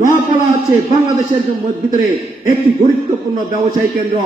নোয়াপাড়া হচ্ছে বাংলাদেশের ভিতরে একটি গুরুত্বপূর্ণ ব্যবসায়ী কেন্দ্র।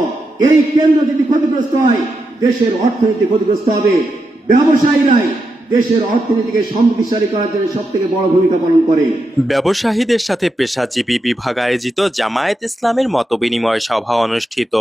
এই কেন্দ্র যদি ক্ষতিগ্রস্ত হয় দেশের অর্থনীতি ক্ষতিগ্রস্ত হবে। ব্যবসায়ীরাই দেশের অর্থনীতিকে সমৃদ্ধিশালী করার জন্য সব থেকে বড় ভূমিকা পালন করে। ব্যবসায়ীদের সাথে পেশাজীবী বিভাগ আয়োজিত জামায়াত ইসলামের মত বিনিময় সভা অনুষ্ঠিত।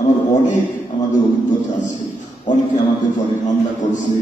আমার অনেক আমাদের অভিজ্ঞতা আছে। অনেকে আমাদের পরে হামলা করছে।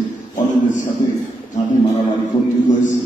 অনেকের সাথে ঘাঁটি মারামারি করতে হয়েছে।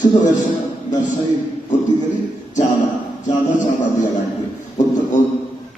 শুধু ব্যবসা ব্যবসায়ী চাঁদা চাঁদা চাঁদা দেওয়া লাগবে।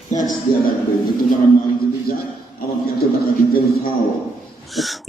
ট্যাক্স দেওয়া লাগবে যত টাকা মাল যদি যায় আমাকে এত টাকা দিতে খাও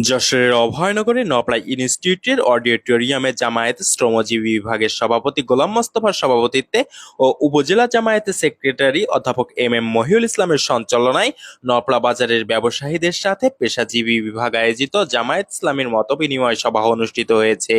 যশোরের অভয়নগরে নপড়া ইনস্টিটিউটের অডিটোরিয়ামে জামায়াত শ্রমজীবী বিভাগের সভাপতি গোলাম মোস্তফার সভাপতিত্বে ও উপজেলা জামায়াতের সেক্রেটারি অধ্যাপক এম এম মহিউল ইসলামের সঞ্চালনায় নপড়া বাজারের ব্যবসায়ীদের সাথে পেশাজীবী বিভাগ আয়োজিত জামায়াত ইসলামের মত বিনিময় সভা অনুষ্ঠিত হয়েছে।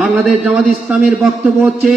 বাংলাদেশ জামাত ইসলামের বক্তব্য হচ্ছে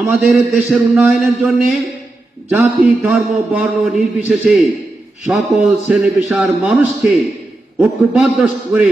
আমাদের দেশের উন্নয়নের জন্য জাতি, ধর্ম, বর্ণ নির্বিশেষে সকল শ্রেণি মানুষকে ঐক্যবদ্ধ করে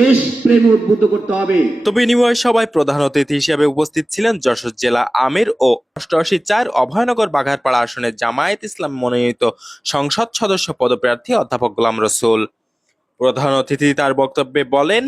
দেশ প্রেমে উদ্বুদ্ধ করতে হবে। মত বিনিময় সভায় প্রধান অতিথি হিসেবে উপস্থিত ছিলেন যশোর জেলা আমির ও অষ্টআশি চার অভয়নগর বাঘারপাড়া আসনের জামায়াত ইসলাম মনোনীত সংসদ সদস্য পদপ্রার্থী অধ্যাপক গোলাম রসুল। প্রধান অতিথি তার বক্তব্যে বলেন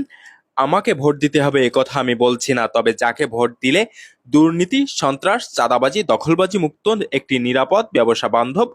আমাকে ভোট দিতে হবে একথা আমি বলছি না। তবে যাকে ভোট দিলে দুর্নীতি, সন্ত্রাস, চাঁদাবাজি, দখলবাজি মুক্ত একটি নিরাপদ ব্যবসা বান্ধব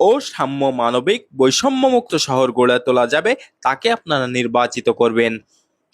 ও সাম্য মানবিক বৈষম্যমুক্ত শহর গড়ে তোলা যাবে, তাকে আপনারা নির্বাচিত করবেন।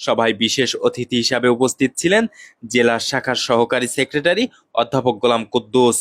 সভায় বিশেষ অতিথি হিসাবে উপস্থিত ছিলেন জেলা শাখার সহকারী সেক্রেটারি অধ্যাপক গোলাম কুদ্দুস,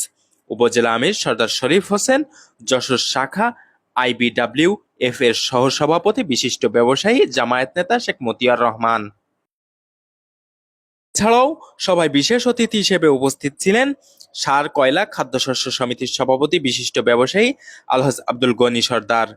উপজেলা আমির সর্দার শরীফ হোসেন, যশোর শাখা, আইবিডব্লিউ এফ এর সহসভাপতি বিশিষ্ট ব্যবসায়ী জামায়াত নেতা শেখ মতিয়ার রহমান। এছাড়াও সভায় বিশেষ অতিথি হিসেবে উপস্থিত ছিলেন সার কয়লা খাদ্যশস্য সমিতির সভাপতি বিশিষ্ট ব্যবসায়ী আলহাজ আব্দুল গনি সর্দার।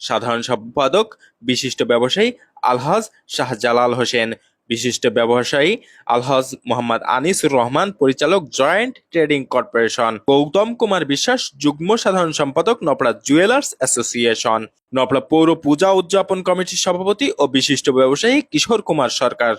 সাধারণ সম্পাদক বিশিষ্ট ব্যবসায়ী আলহাজ শাহজালাল হোসেন। বিশিষ্ট ব্যবসায়ী আলহাজ মোহাম্মদ আনিসুর রহমান, পরিচালক joint trading corporation, Gautam Kumar Biswas, যুগ্ম সাধারণ সম্পাদক নপড়া জুয়েলার্স অ্যাসোসিয়েশন। নপড়া পৌর পূজা উদযাপন কমিটির সভাপতি ও বিশিষ্ট ব্যবসায়ী কিশোর কুমার সরকার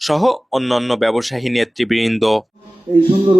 সহ অন্যান্য ব্যবসায়ী নেতৃবৃন্দ। এই সুন্দর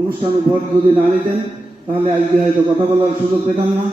অনুষ্ঠান উপহার যদি না নিতেন, তাহলে আজকে হয়তো কথা বলার সুযোগ পেতাম না।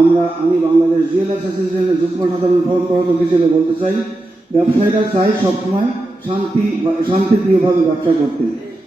আমরা, আমি বাংলাদেশ জুয়েলার্স অ্যাসোসিয়েশনের যুগ্ম সাধারণ সম্পাদক হিসেবে বলতে চাই ব্যবসায়ীরা চায় সবসময় শান্তি বা- শান্তিপ্রিয়ভাবে ব্যবসা করতে।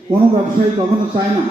কোনো ব্যবসায়ী কখনো চায় না,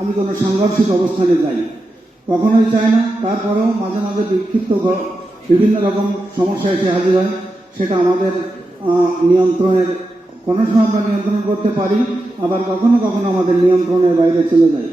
আমি কোনো সাংঘর্ষিক অবস্থানে যাই। কখনোই চায় না, তারপরেও মাঝে মাঝে বিক্ষিপ্ত বিভিন্ন রকম সমস্যা এসে হাজির হয়। সেটা আমাদের নিয়ন্ত্রণের, কোনো সময় আমরা নিয়ন্ত্রণ করতে পারি, আবার কখনো কখনো আমাদের নিয়ন্ত্রণের বাইরে চলে যায়।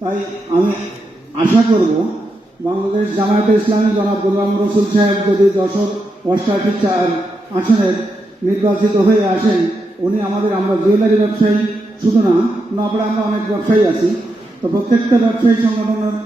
তাই আমি আশা করব, বাংলাদেশ জামায়াতে ইসলামী জনাব গোলাম রসুল সাহেব যদি যশোর অষ্টাশি চার আসনের নির্বাচিত হয়ে আসেন উনি আমাদের, আমরা জুয়েলারি ব্যবসায়ী, শুধু না নবরা আমরা অনেক ব্যবসায়ী আছি। তো প্রত্যেকটা ব্যবসায়ী সংগঠনের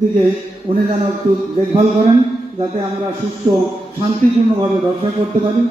দিকে উনি যেন একটু দেখভাল করেন, যাতে আমরা সুস্থ, শান্তিপূর্ণভাবে ব্যবসা করতে পারি।